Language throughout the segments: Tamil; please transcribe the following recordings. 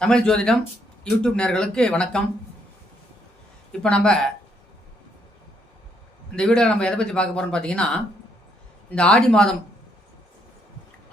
தமிழ் ஜோதிடம் யூடியூப் நேர்களுக்கு வணக்கம். இப்போ நம்ம இந்த வீடியோவில் நம்ம எதை பற்றி பார்க்க போகிறோம்னு பார்த்தீங்கன்னா இந்த ஆடி மாதம்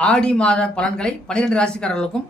ஆடி மாத பலன்களை பன்னிரெண்டு ராசிக்காரர்களுக்கும்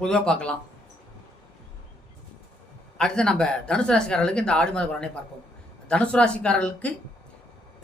பொதுவாக பார்க்கலாம். அடுத்து நம்ம தனுசு ராசிக்காரர்களுக்கு இந்த ஆடி மாத பலனை பார்ப்போம். தனுசு ராசிக்காரர்களுக்கு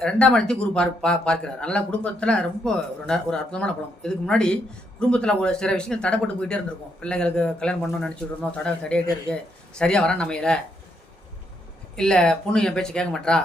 ரெண்டாம் இடத்தை குரு பார் பா பார்க்கிறார். நல்ல குடும்பத்தில் ரொம்ப ஒரு ஒரு அற்புதமான பலம் இதுக்கு முன்னாடி குடும்பத்தில் ஒரு சில விஷயங்கள் தடைப்பட்டு போயிட்டே இருந்திருக்கும். பிள்ளைங்களுக்கு கல்யாணம் பண்ணணும்னு நினச்சிட்டு இருந்தோம் தடை தடையிட்டே இருக்கு. சரியாக வரான் அமையலை. இல்லை பொண்ணு என் பேச்சு கேட்க மாட்டா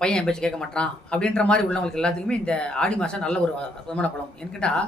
பையன் என் பேச்சு கேட்க மாட்டான் அப்படின்ற மாதிரி உள்ளவங்களுக்கு எல்லாத்துக்குமே இந்த ஆடி மாதம் நல்ல ஒரு அற்புதமான பலம் ஏன்னு கேட்டால்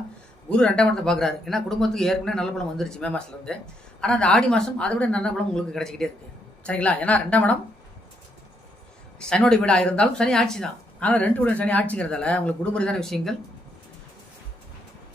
குரு ரெண்டாம் இடத்தை பார்க்குறாரு. ஏன்னா குடும்பத்துக்கு ஏற்கனவே நல்ல பழம் வந்துருச்சு மே மாதத்துலேருந்து ஆனால் அந்த ஆடி மாதம் அதை விட நல்ல பழம் உங்களுக்கு கிடச்சிக்கிட்டே இருக்குது சரிங்களா? ஏன்னா ரெண்டாம் இடம் சனியோட வீடாக இருந்தாலும் சனி ஆட்சி தான். ஆனால் ரெண்டு வீடு சனி ஆட்சிங்கிறதால உங்களுக்கு குடும்ப ரீதியான விஷயங்கள்?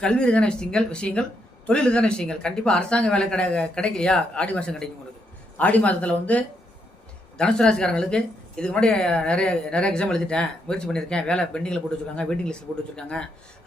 கல்வி ரீதியான விஷயங்கள் விஷயங்கள் தொழில் ரீதியான விஷயங்கள். கண்டிப்பாக அரசாங்க வேலை கிடை கிடைக்கலையா? ஆடி மாதம் கிடைக்கும் உங்களுக்கு. ஆடி மாதத்தில் வந்து தனுசு ராசிக்காரங்களுக்கு இதுக்கு முன்னாடி நிறைய நிறைய எக்ஸாம் எழுதிட்டேன். முயற்சி பண்ணியிருக்கேன். வேலை பெண்டிங்கில் போட்டு வச்சுருக்காங்க வெயிட்டிங் லிஸ்ட்டில் போட்டு வச்சுருக்காங்க.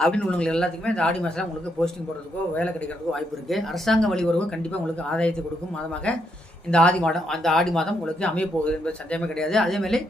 அப்படின்னு உள்ளவங்களுக்கு எல்லாத்துக்குமே இந்த ஆடி மாதம் உங்களுக்கு போஸ்டிங் போடுறதுக்கோ வேலை கிடைக்கிறதுக்கோ வாய்ப்பு இருக்குது அரசாங்க வழி உறவு கண்டிப்பாக உங்களுக்கு ஆதாயத்தை கொடுக்கும். மாதமாக இந்த ஆதி மாதம் அந்த ஆடி மாதம் உங்களுக்கு அமைய போகுது என்பது சந்தேகமே கிடையாது. அதேமாதிரி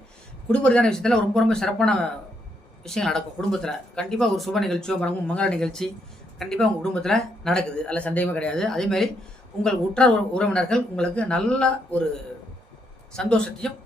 குடும்ப ரீதியான விஷயத்தில் ரொம்ப ரொம்ப சிறப்பான விஷயங்கள் நடக்கும் குடும்பத்தில். கண்டிப்பாக ஒரு சுப நிகழ்ச்சியோ பணமும் மங்கள நிகழ்ச்சி கண்டிப்பாக உங்கள் குடும்பத்தில் நடக்குது. அதில் சந்தேகமே கிடையாது. அதேமாரி உங்கள் உற்றார் உறவினர்கள் உங்களுக்கு நல்ல ஒரு சந்தோஷத்தையும்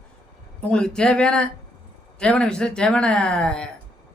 உங்களுக்கு தேவையான தேவையான விஷயத்தில் தேவையான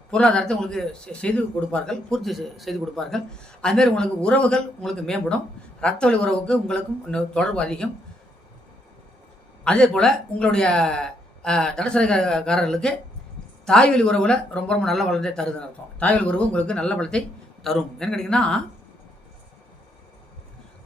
பொருளாதாரத்தை உங்களுக்கு செ- செய்து கொடுப்பார்கள் பூர்த்தி செய்து கொடுப்பார்கள். அதுமாரி உங்களுக்கு உறவுகள் உங்களுக்கு மேம்படும். ரத்த வழி உறவுக்கு உங்களுக்கும் தொடர்பு அதிகம். அதே போல் உங்களுடைய அஹ், தாய்வழி உறவுல ரொம்ப ரொம்ப நல்ல பலத்தை தருதுன்னு அர்த்தம். தாய்வழி உறவு உங்களுக்கு நல்ல பலத்தை தரும். ஏன்னு கேட்டிங்கன்னா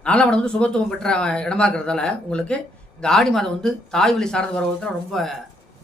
நாலாம் இடம் வந்து சுபத்துவம் பெற்ற இடமா இருக்கிறதால உங்களுக்கு இந்த ஆடி மாதம் வந்து தாய் வழி சார்ந்த உறவுகள் ரொம்ப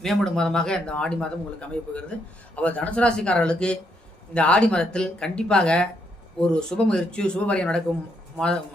மேம்படும் மாதமாக இந்த ஆடி மாதம் உங்களுக்கு அமைய போகிறது. அவர் தனுசு ராசிக்காரர்களுக்கு இந்த ஆடி மாதத்தில் கண்டிப்பாக ஒரு சுப முயற்சி சுபகாரியம் நடக்கும் மாதம்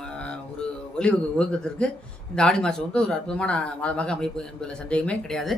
ஒரு ஒளி வகு- வகுக்கத்திற்கு இந்த ஆடி மாதம் வந்து ஒரு அற்புதமான மாதமாக அமைப்பு என்பதில் சந்தேகமே கிடையாது.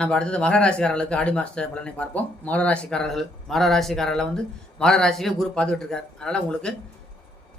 நம்ம அடுத்தது மகர ராசிக்காரர்களுக்கு ஆடி மாதத்தை பலனை பார்ப்போம். மகர ராசிக்காரர்கள் மகர வந்து மகர ராசியிலே குரு பார்த்துக்கிட்டு இருக்கார் அதனால் உங்களுக்கு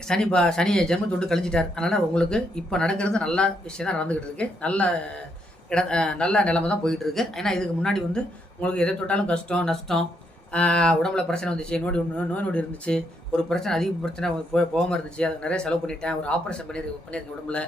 சனி பா சனியை ஜென்மத்தை கழிஞ்சிட்டார். அதனால் உங்களுக்கு இப்போ நடக்கிறது நல்ல விஷயம் தான் நடந்துக்கிட்டு இருக்கு நல்ல இட நல்ல நிலைமை தான் போயிட்டு இருக்கு ஏன்னா இதுக்கு முன்னாடி வந்து உங்களுக்கு எதை தொட்டாலும் கஷ்டம் நஷ்டம் உடம்புல பிரச்சனை வந்துச்சு நோய் நோய் நொடி இருந்துச்சு. ஒரு பிரச்சனை அதிக பிரச்சனை போய் போகாமல் இருந்துச்சு. அதுக்கு நிறைய செலவு பண்ணிட்டேன். ஒரு ஆப்ரேஷன் பண்ணி பண்ணியிருக்கேன் உடம்புல.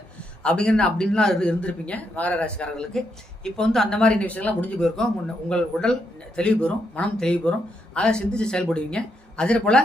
அப்படிங்கிற அப்படின்லாம் இரு இருந்திருப்பீங்க மகர ராசிக்காரர்களுக்கு. இப்போ வந்து அந்த மாதிரி விஷயங்கள்லாம் முடிஞ்சு போயிருக்கோம். உங்கள் உடல் தெளிவு பெறும் மனம் தெளிவு பெறும். அதை சிந்திச்சு செயல்படுவீங்க. அதே போல்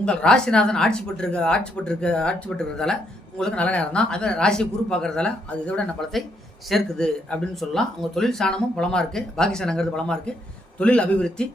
உங்கள் ராசிநாதன் ஆட்சி பெற்றிருக்க ஆட்சி பெற்றிருக்க ஆட்சி பெற்றிருக்கிறதால உங்களுக்கு நல்ல நேரம் தான். அதே ராசியை குரு பார்க்கறதால அது இதை விட என்ன பலத்தை சேர்க்குது அப்படின்னு சொல்லலாம். உங்கள் தொழில் சாணமும் பலமாக இருக்குது பாகிஸ்தானங்கிறது பலமாக இருக்குது தொழில் அபிவிருத்தி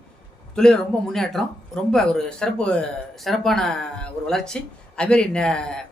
தொழில் ரொம்ப முன்னேற்றம் ரொம்ப ஒரு சிறப்பு சிறப்பான ஒரு வளர்ச்சி. அதுமாரி ந-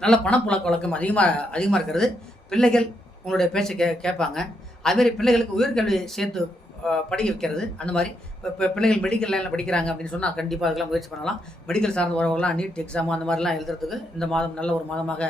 நல்ல பணப்புழக்க வழக்கம் அதிகமாக அதிகமாக இருக்கிறது. பிள்ளைகள் உங்களுடைய பேச்சை கே கேட்பாங்க. அதுமாரி பிள்ளைகளுக்கு உயர்கல்வி சேர்த்து படிக்க வைக்கிறது. அந்த மாதிரி இப்போ பிள்ளைகள் மெடிக்கல் லைனில் படிக்கிறாங்க அப்படின்னு சொன்னால் கண்டிப்பாக அதெல்லாம் முயற்சி பண்ணலாம். மெடிக்கல் சார்ந்த வரவங்களாம் நீட் எக்ஸாம் அந்த மாதிரிலாம் எழுதுறதுக்கு இந்த மாதம் நல்ல ஒரு மாதமாக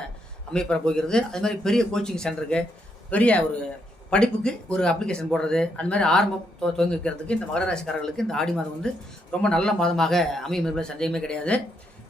அமையப்பெற போகிறது. அது மாதிரி பெரிய கோச்சிங் சென்டருக்கு பெரிய ஒரு படிப்புக்கு ஒரு அப்ளிகேஷன் போடுறது அந்த மாதிரி ஆரம்பம் துவங்கி வைக்கிறதுக்கு இந்த மகர ராசிக்காரர்களுக்கு இந்த ஆடி மாதம் வந்து ரொம்ப நல்ல மாதமாக அமையும் என்பது சந்தேகமே கிடையாது.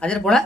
அதே போல்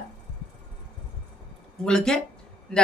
உங்களுக்கு இந்த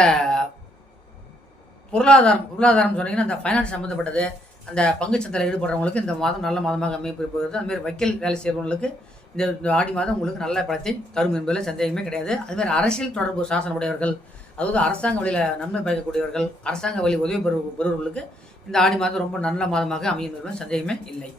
பொருளாதாரம் பொருளாதாரம் சொன்னீங்கன்னா இந்த ஃபைனான்ஸ் சம்மந்தப்பட்டது அந்த பங்குச்சந்தையில் ஈடுபடுறவங்களுக்கு இந்த மாதம் நல்ல மாதமாக அமைப்பு போகிறது. அதுமாதிரி வக்கீல் வேலை செய்கிறவங்களுக்கு இந்த இந்த ஆடி மாதம் உங்களுக்கு நல்ல பலத்தை தரும் என்பதில் சந்தேகமே கிடையாது. அதுமாதிரி அரசியல் தொடர்பு சாசன உடையவர்கள் அதாவது அரசாங்க வழியில் நன்மை பயக்கக்கூடியவர்கள் அரசாங்க வழி உதவி பெறு பெறுவர்களுக்கு இந்த ஆடி மாதம் ரொம்ப நல்ல மாதமாக அமையும் என்பதில் சந்தேகமே இல்லை.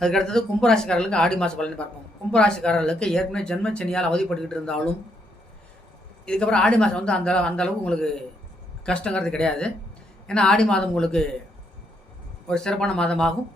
அதுக்கடுத்தது கும்பராசிக்காரர்களுக்கு ஆடி மாத பலனை பார்ப்போம். கும்பராசிக்காரர்களுக்கு ஏற்கனவே ஜென்மச்சனியால் அவதிப்பட்டுக்கிட்டு இருந்தாலும் இதுக்கப்புறம் ஆடி மாதம் வந்து அந்த அளவு- அந்த அளவுக்கு உங்களுக்கு கஷ்டங்கிறது கிடையாது. ஏன்னா ஆடி மாதம் உங்களுக்கு ஒரு சிறப்பான மாதமாகும்.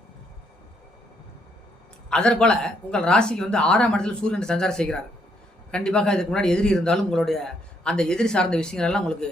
அதற்போல் உங்கள் ராசிக்கு வந்து ஆறாம் இடத்தில் சூரியன் சஞ்சாரம் செய்கிறார். கண்டிப்பாக இதுக்கு முன்னாடி எதிரி இருந்தாலும் உங்களுடைய அந்த எதிரி சார்ந்த விஷயங்கள் எல்லாம் உங்களுக்கு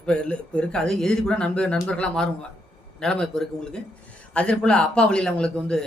இப்போ இப்போ இருக்காது. எதிரி கூட நண்பர் நண்பர்களாக மாறுங்க நிலைமை இப்போ இருக்குது உங்களுக்கு. அதே போல் அப்பா வழியில் உங்களுக்கு வந்து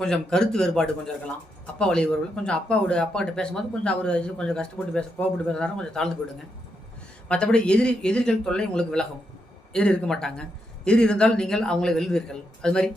கொஞ்சம் கருத்து வேறுபாடு கொஞ்சம் இருக்கலாம். அப்பா வழி உறவுல கொஞ்சம் அப்பாவோட அப்பா கிட்ட பேசும்போது கொஞ்சம் அவர் கொஞ்சம் கஷ்டப்பட்டு பேச கோவப்பட்டு பேசுகிறாரு கொஞ்சம் தாழ்ந்து போயிடுங்க. மற்றபடி எதிரி எதிரிகள் தொல்லை உங்களுக்கு விலகும். எதிரி இருக்க மாட்டாங்க. எதிரி இருந்தாலும் நீங்கள் அவங்களை வெல்வீர்கள். அது மாதிரி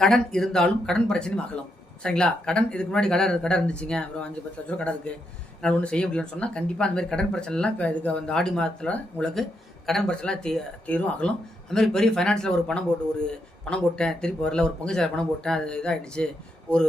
கடன் இருந்தாலும் கடன் பிரச்சனையும் அகலும். சரிங்களா? கடன் இதுக்கு முன்னாடி கடை கடை இருந்துச்சுங்க. ஒரு அஞ்சு பத்து லட்ச ரூபா கடை இருக்குது நான் ஒன்றும் செய்ய முடியலன்னு சொன்னால் கண்டிப்பாக அந்த மாதிரி கடன் பிரச்சனைலாம் இப்போ இதுக்கு அந்த ஆடி மாதத்தில் உங்களுக்கு கடன் பிரச்சனைலாம் தீ தீரும் அகலும். அதுமாதிரி பெரிய ஃபைனான்ஸில் ஒரு பணம் போட்டு ஒரு பணம் போட்டேன் திருப்பி வரல ஒரு பங்கு பணம் போட்டேன் அது இதாகிடுச்சு ஒரு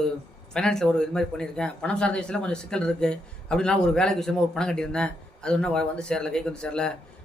ஃபைனான்ஸில் ஒரு இது மாதிரி பண்ணியிருக்கேன். பணம் சார்ந்த விஷயத்தில் கொஞ்சம் சிக்கல் இருக்குது அப்படின்னா ஒரு வேலைக்கு விஷயமா ஒரு பணம் கட்டியிருந்தேன். அது ஒன்றும் வந்து சேரல கைக்கு வந்து சேரல.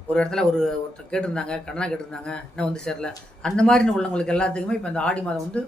ஒரு இடத்துல ஒரு ஒருத்தர் கேட்டிருந்தாங்க கடனாக கேட்டிருந்தாங்க இன்னும் வந்து சேரல. அந்த மாதிரி உள்ளவங்களுக்கு எல்லாத்துக்குமே இப்போ இந்த ஆடி மாதம் வந்து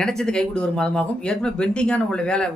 நினைச்சது கைகூடி ஒரு மாதமாகும். ஏற்கனவே பெண்டிங்கான உள்ள வேலை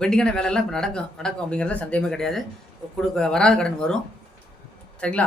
பெண்டிங்கான வேலையெல்லாம் இப்போ நடக்கும் நடக்கும் அப்படிங்கிறத சந்தேகமே கிடையாது. கொடுக்க வராத கடன் வரும். சரிங்களா?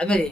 அதுமாரி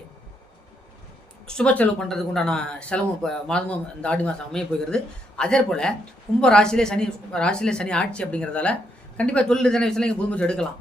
சுப செலவு பண்ணுறதுக்கு உண்டான செலவும் இப்போ மாதமும் இந்த ஆடி மாதம் அமைய போகிறது. அதே போல் கும்ப ராசியிலே சனி ராசியிலே சனி ஆட்சி அப்படிங்கிறதால கண்டிப்பாக தொழில் தின விஷயத்தில் நீங்கள் புதுமச்சு எடுக்கலாம்.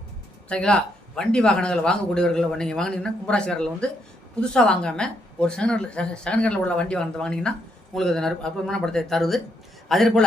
சரிங்களா? வண்டி வாகனங்கள் வாங்கக்கூடியவர்கள் நீங்கள் வாங்கினீங்கன்னா கும்பராசிக்காரர்கள் வந்து புதுசாக வாங்காமல் ஒரு செகண்ட் செகண்ட் ஹேண்டில் உள்ள வண்டி வாங்கினது வாங்கினீங்கன்னா உங்களுக்கு அது அற்புதமான படத்தை தருது. அதே போல்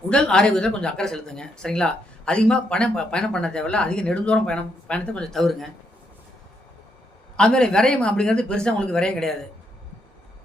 உடல் ஆரோக்கியத்தில் கொஞ்சம் அக்கறை செலுத்துங்க. சரிங்களா? அதிகமாக பணம் ப- பயணம் பண்ண தேவையில்ல. அதிக நெடுந்தோறும் பயணம் பயணத்தை கொஞ்சம் தவிருங்க அதுமாதிரி விரயம் அப்படிங்கிறது பெருசாக உங்களுக்கு விரயம் கிடையாது.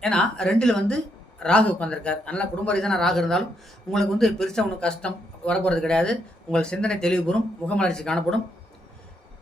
ஏன்னா ரெண்டில் வந்து ராகு உட்காந்துருக்கார் அதனால் குடும்ப ரீதியான ராகு இருந்தாலும் உங்களுக்கு வந்து பெருசாக ஒன்றும் கஷ்டம் வரப்போகிறது கிடையாது. உங்கள் சிந்தனை தெளிவுபெறும் முகமலர்ச்சி காணப்படும்.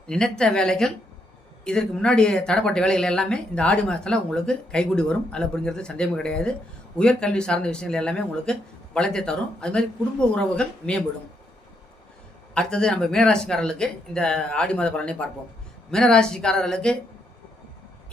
நினைத்த வேலைகள் இதற்கு முன்னாடி தடப்பட்ட வேலைகள் எல்லாமே இந்த ஆடி மாதத்தில் உங்களுக்கு கைகூடி வரும். அதில் அப்படிங்கிறது சந்தேகம் கிடையாது. உயர்கல்வி சார்ந்த விஷயங்கள் எல்லாமே உங்களுக்கு வளத்தை தரும். அது மாதிரி குடும்ப உறவுகள் மேம்படும். அடுத்தது நம்ம மீனராசிக்காரர்களுக்கு இந்த ஆடி மாத பலனை பார்ப்போம். மீனராசிக்காரர்களுக்கு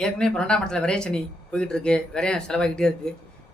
ஏற்கனவே பன்னெண்டாம் இடத்துல விரைய சனி போய்கிட்டு இருக்கு விரையம் செலவாகிட்டே இருக்கு.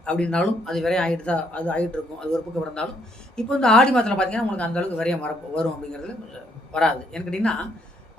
அப்படின்னாலும் அது விரையம் ஆகிட்டு தான் அது ஆகிட்டு இருக்கும் அது ஒரு பக்கம் இருந்தாலும். இப்போ இந்த ஆடி மாதத்தில் பார்த்தீங்கன்னா உங்களுக்கு அந்தளவுக்கு விரையம் வர வரும் அப்படிங்கிறது வராது. ஏன்னு கேட்டிங்கன்னா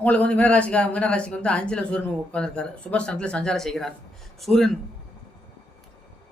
உங்களுக்கு வந்து மீனராசிக்கா மீனராசிக்கு வந்து அஞ்சில் சூரியன் உட்காந்துருக்காரு சுபஸ்தானத்தில் சஞ்சாரம் செய்கிறார். சூரியன்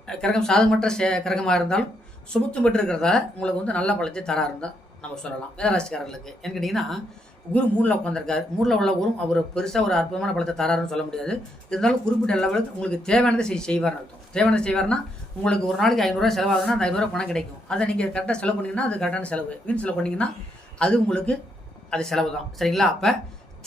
கிரகம் சாதமற்ற சே- கிரகமாக இருந்தாலும் சுபத்தும் பெற்றிருக்கிறதா உங்களுக்கு வந்து நல்ல பலத்தை தராருன்னு தான் நம்ம சொல்லலாம். மீனராசிக்காரர்களுக்கு. ஏன்னு கேட்டிங்கன்னா குரு மூணில் உட்காந்துருக்காரு மூணில் உள்ள குரும் அவர் பெருசாக ஒரு அற்புதமான பழத்தை தராருன்னு சொல்ல முடியாது. இருந்தாலும் குறிப்பிட்ட லெவலுக்கு உங்களுக்கு தேவையானதை செய் செய்வார்னு அர்த்தம். தேவையானதை செய்வார்னா உங்களுக்கு ஒரு நாளைக்கு ஐநூறுரூவா செலவாகுதுன்னா அந்த ஐநூறுரூவா பணம் கிடைக்கும். அதை நீங்கள் கரெக்டாக செலவு பண்ணிங்கன்னா அது கரெக்டான செலவு. வீண் செலவு பண்ணிங்கன்னா அது உங்களுக்கு அது செலவு தான் சரிங்களா? அப்போ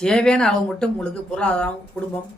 தேவையான அளவு மட்டும் உங்களுக்கு பொருளாதாரம் குடும்பம்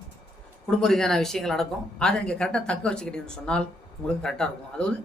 குடும்ப ரீதியான விஷயங்கள் நடக்கும். அதை நீங்கள் கரெக்டாக தக்க வச்சுக்கிட்டீங்கன்னு சொன்னால் உங்களுக்கு கரெக்டாக இருக்கும். அதாவது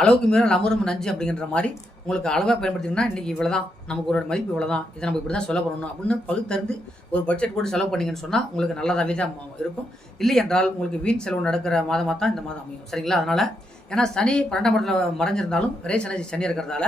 அளவுக்கு மீறல் நம்பரும் நஞ்சு அப்படிங்கிற மாதிரி உங்களுக்கு அளவாக பயன்படுத்திங்கன்னா இன்றைக்கி இவ்வளோ தான் நமக்கு ஒரு மதிப்பு இவ்வளோ தான் இதை நம்ம இப்படி தான் செலவு பண்ணணும் அப்படின்னு பகுத்தறிந்து ஒரு பட்ஜெட் போட்டு செலவு பண்ணீங்கன்னு சொன்னால் உங்களுக்கு நல்லதாகவே தான் இருக்கும். இல்லை என்றால் உங்களுக்கு வீண் செலவு நடக்கிற மாதமாக தான் இந்த மாதம் அமையும். சரிங்களா? அதனால் ஏன்னா சனி பன்னெண்டாம் படத்தில் மறைஞ்சிருந்தாலும் ஒரே சனி சனி இருக்கிறதால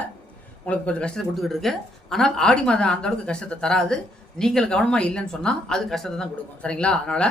உங்களுக்கு கொஞ்சம் கஷ்டத்தை கொடுத்துக்கிட்டு இருக்கு. ஆனால் ஆடி மாதம் அந்த அளவுக்கு கஷ்டத்தை தராது. நீங்கள் கவனமாக இல்லைன்னு சொன்னால் அது கஷ்டத்தை தான் கொடுக்கும். சரிங்களா? அதனால்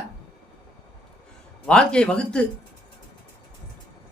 வாழ்க்கையை வகுத்து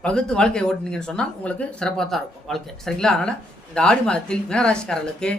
வகுத்து வாழ்க்கையை ஓட்டுனீங்கன்னு சொன்னால் உங்களுக்கு சிறப்பாக தான் இருக்கும் வாழ்க்கை. சரிங்களா? அதனால் இந்த ஆடி மாதத்தில் மீனராசிக்காரர்களுக்கு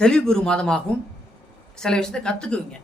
தெளிவு பெறும் மாதமாகவும் சில விஷயத்தை கற்றுக்குவீங்க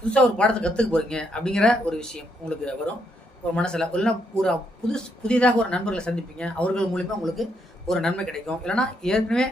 புதுசாக ஒரு பாடத்தை கற்றுக்க போகிறீங்க அப்படிங்கிற ஒரு விஷயம் உங்களுக்கு வரும். ஒரு மனசில் இல்லைன்னா ஒரு புதுசு புதிதாக ஒரு நண்பர்களை சந்திப்பீங்க. அவர்கள் மூலிமா உங்களுக்கு ஒரு நன்மை கிடைக்கும். இல்லைன்னா ஏற்கனவே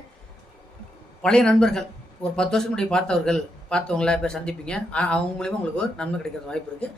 பழைய நண்பர்கள் ஒரு பத்து வருஷம் முன்னாடி பார்த்தவர்கள் பார்த்தவங்கள இப்போ சந்திப்பீங்க. அவங்க மூலிமா உங்களுக்கு ஒரு நன்மை கிடைக்கிறது வாய்ப்பு இருக்குது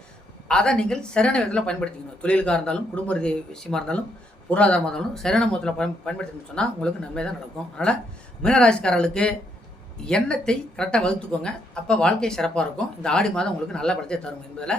அதை நீங்கள் சரியான விதத்தில் பயன்படுத்திக்கணும். தொழிலுக்காக இருந்தாலும் குடும்ப ரீதி விஷயமா இருந்தாலும் பொருளாதாரமாக இருந்தாலும் சரியான முகத்தில் பயன் பயன்படுத்திக்கணும்னு சொன்னால் உங்களுக்கு நன்மை தான் நடக்கும். அதனால் மீனராசிக்காரர்களுக்கு எண்ணத்தை கரெக்டாக வகுத்துக்கோங்க. அப்போ வாழ்க்கை சிறப்பாக இருக்கும். இந்த ஆடி மாதம் உங்களுக்கு நல்ல பலத்தை தரும் என்பதில்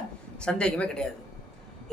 சந்தேகமே கிடையாது.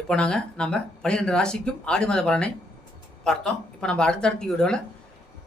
இப்போ நாங்கள் நம்ம பன்னிரெண்டு ராசிக்கும் ஆடி மாத பலனை பார்த்தோம். இப்போ நம்ம அடுத்தடுத்த வீடியோவில்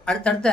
அடுத்தடுத்த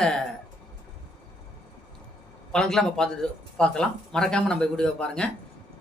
பலன்களை நம்ம பார்த்துட்டு பார்க்கலாம். மறக்காமல் நம்ம வீடியோவை பாருங்கள்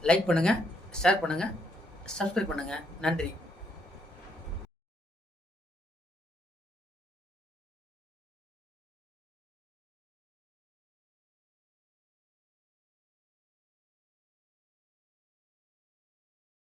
லைக் பண்ணுங்கள் ஷேர் பண்ணுங்கள் சப்ஸ்கிரைப் பண்ணுங்கள் நன்றி.